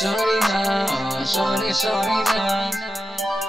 Sorry na, oh, sorry, sorry na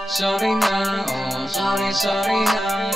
Sorry na, oh, sorry, sorry na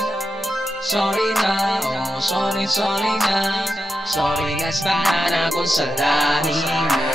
Sorry na, oh, sorry, sorry na Sorry na sa tahanan kung salani mo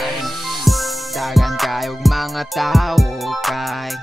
Dagan kayong mga tao kay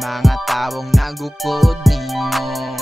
Mga taong nagukod nimo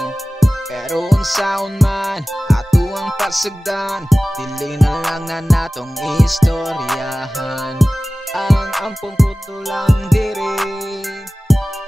Pero unsaon man ato ang pasagdan Dili na lang na natong istoryahan Ang ampong puto lang diri.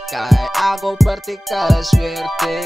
Kay ako parte ka swerte.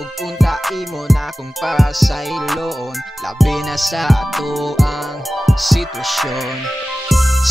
Ug punta imo na kung pasayloon Labi na sa ato ang sitwasyon.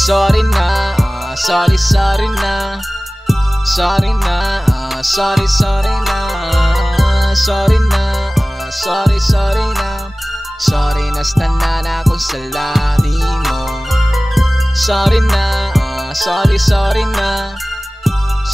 Sorry na, ah, sorry, sorry na. Sorry na, ah, sorry, sorry na. Sorry na, ah, sorry, sorry na. Sorry na sa tanan akong salani mo Sorry na, ah, sorry, sorry na.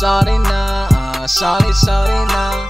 Sorry na, ah, sorry, sorry na.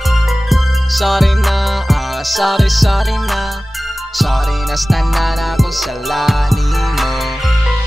Sorry na, ah, sorry, sorry na. Sorry na sa tanan akong salani mo.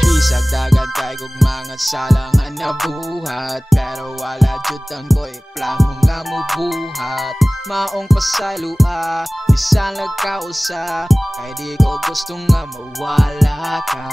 Bisag dagat kay kog mga salangan na buhat. Pero wala jutan ko plano nga mo buhat. Maong pasalua, bisan nagkausa. Kay di ko gusto nga mawala ka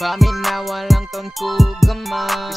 Paminawa lang ton ko gamay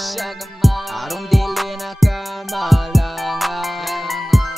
Aron dili na ka malangan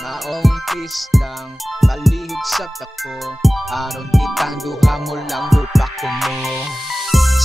Maong please lang, palihog sa tako. Aron kitang duha mo lang lupa ko mo.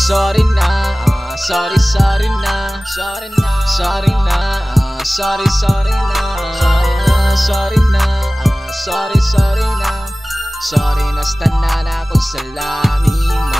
Sorry na, ah, sorry, sorry na. Sorry na, sorry na, ah, sorry, sorry na. Sorry na, ah, sorry, sorry na. Sorry na sa tanan akong salami mo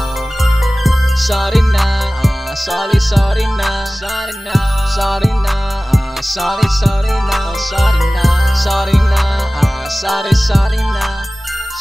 Sorry na, ah, sorry, sorry na. Sorry na, sorry na, ah, sorry, sorry na. Sorry na, sorry na, ah, sorry, sorry na.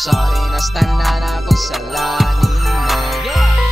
Sorry na sa tanan akong salami mo.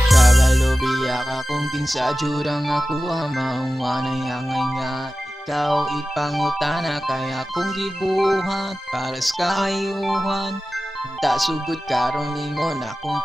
Kabalubiya ka kung kinsa jurang ako Mauwanay angay nga. Ikaw ipangutana Kaya kung gibuhat para sa kaayuhan Da sugod karon nimo na kung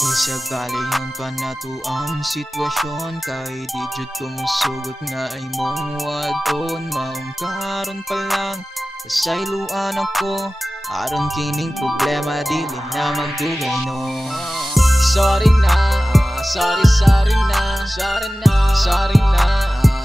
paminon Bisag baliyon pa to ang sitwasyon. Kay di jud ko musugot nga ay mong wadon Maong karon pa lang. Pasayluan ako Aron kining problema dili na magdugay no Sorry na, ah, sorry, sorry na Sorry na, sorry na,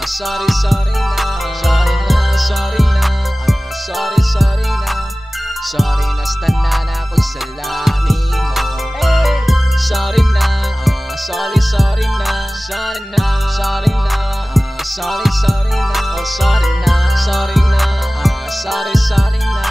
sorry, sorry na sorry na, sorry na, ah, sorry, sorry na.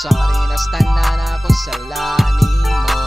Sorry na sa tanan akong salani mo.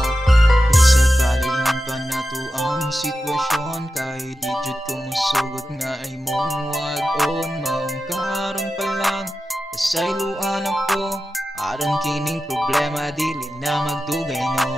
Bisag balihan pa na ang sitwasyon. Kay di jud ko musugot nga ay mong wag-on Maong karon pa lang. Pasayluan ako Aron kining problema dili na magdugay no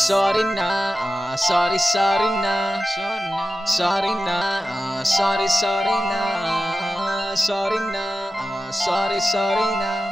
Sorry na, ah, sorry, sorry na. Sorry na, sorry na, ah, sorry, sorry na. Sorry na, ah, sorry, sorry na.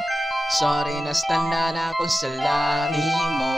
Sorry na sa tanan akong salami mo.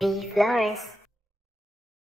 B. Flores.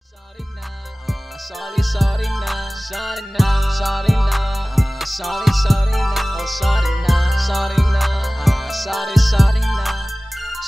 Sorry na, ah, sorry, sorry na. Sorry na, sorry na, ah, sorry, sorry na. Oh, sorry na, sorry na, ah, sorry, sorry na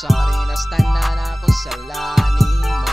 Sorry na sa tanan akong salani mo